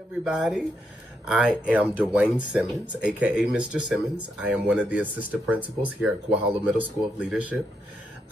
everybody. I am Dwayne Simmons, aka Mr. Simmons. I am one of the assistant principals here at Quail Hollow Middle School of Leadership.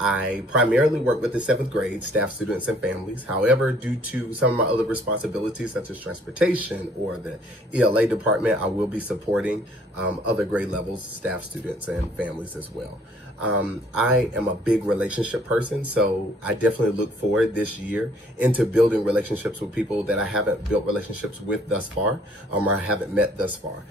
I primarily work with the seventh grade staff, students, and families. However, due to some of my other responsibilities, such as transportation or the ELA department, I will be supporting um, other grade levels, staff, students, and families as well. Um, I am a big relationship person, so I definitely look forward this year into building relationships with people that I haven't built relationships with thus far, um, or I haven't met thus far.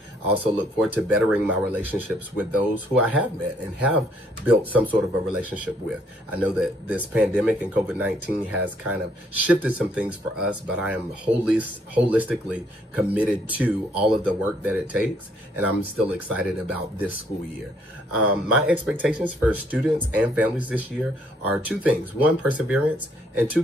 I also look forward to bettering my relationships with those who I have met and have built some sort of a relationship with. I know that this pandemic and COVID-19 has kind of shifted some things for us, but I am wholly, holistically committed to all of the work that it takes, and I'm still excited about this school year. Um, my expectations for students and families this year are two things. One, perseverance, and two,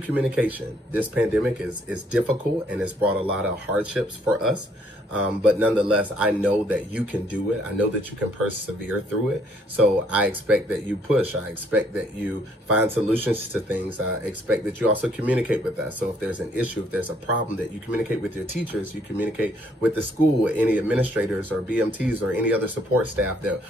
communication. This pandemic is, is difficult and it's brought a lot of hardships for us. Um, but nonetheless, I know that you can do it. I know that you can persevere through it. So I expect that you push. I expect that you find solutions to things. I expect that you also communicate with us. So if there's an issue, if there's a problem, that you communicate with your teachers, you communicate with the school, any administrators or BMTs or any other support staff, that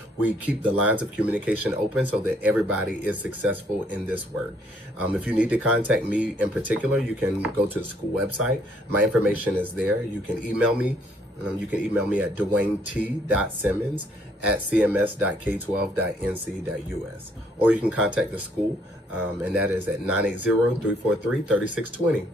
we keep the lines of communication open so that everybody is successful in this work. Um, if you need to contact me in particular, you can go to the school website. My information is there. You can email me um, you can email me at dwaynet.simmons at cms.k12.nc.us. Or you can contact the school, um, and that is at 980-343-3620.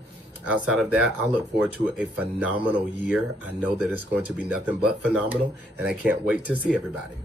Outside of that, I look forward to a phenomenal year. I know that it's going to be nothing but phenomenal, and I can't wait to see everybody.